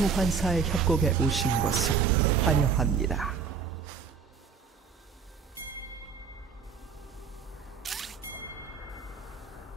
소환사의 협곡에 오신 것을 환영합니다.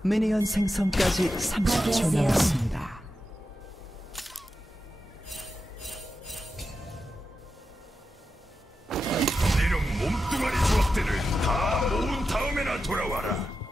미니언 생성까지 30초 남았습니다. 이런 몸뚱아리 조합들을 다 모은 다음에나 돌아와라.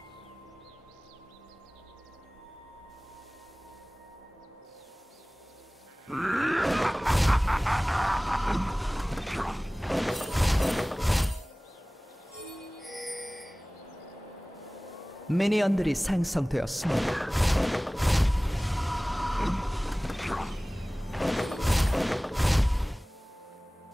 미니언들이 생성되었습니다.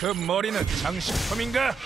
그 머리는 장식품인가?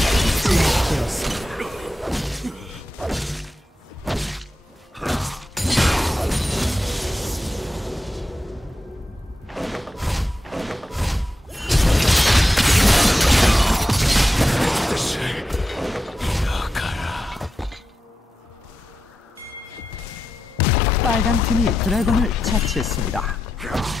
처치했습니다.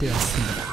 되었습니다.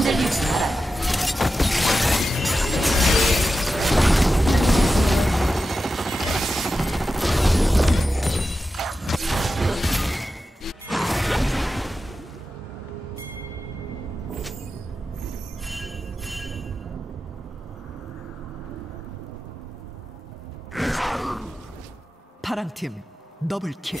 팀 더블킬.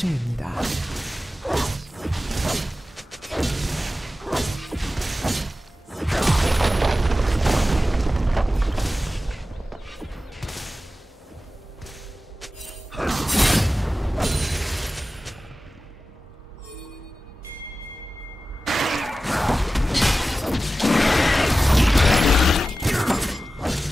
학살 중입니다.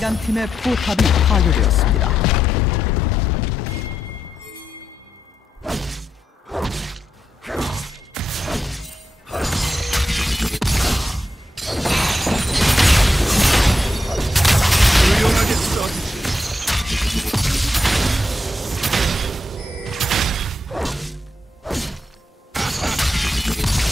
빨간 팀의 포탑이 파괴되었습니다.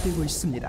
날뛰고 있습니다.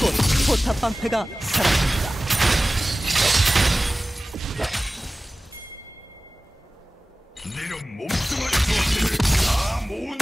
곧 포탑 방패가 사라집니다. 내려 몸뚱아리 조합들을 다 모은.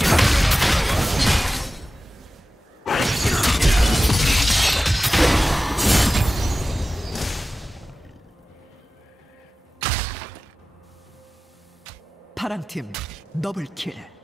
파랑팀 더블킬.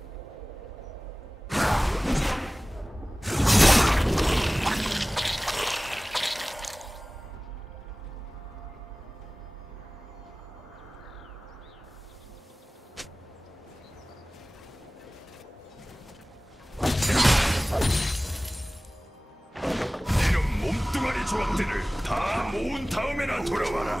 돌아와라.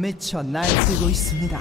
미쳐 날뛰고 있습니다.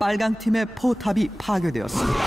빨강 팀의 포탑이 파괴되었습니다.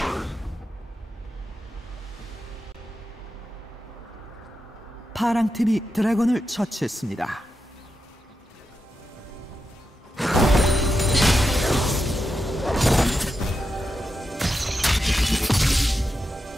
파랑 팀이 드래곤을 처치했습니다.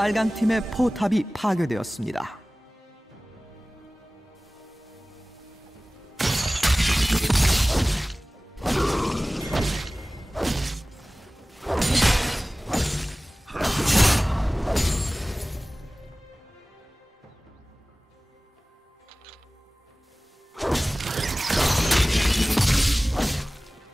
빨강 팀의 포탑이 파괴되었습니다.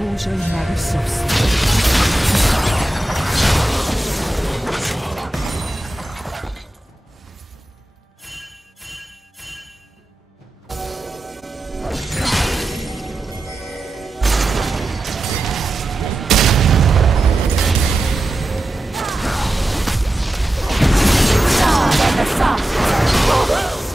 Dłużej na resursy.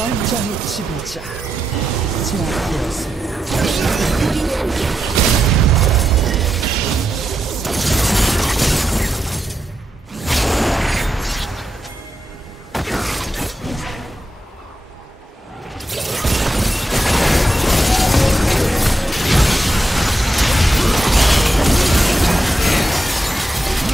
전장의 지배자 제압되었습니다.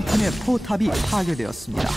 한 칸의 포탑이 파괴되었습니다.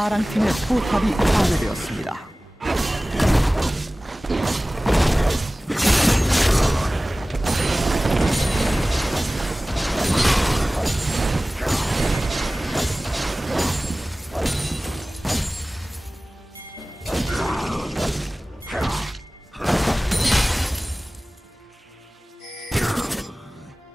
파랑 팀의 포탑이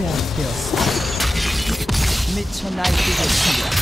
제압되었어. 미쳐 날뛰겠습니다.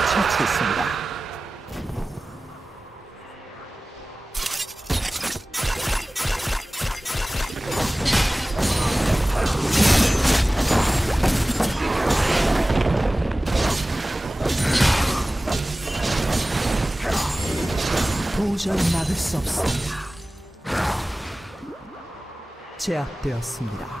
제압되었습니다.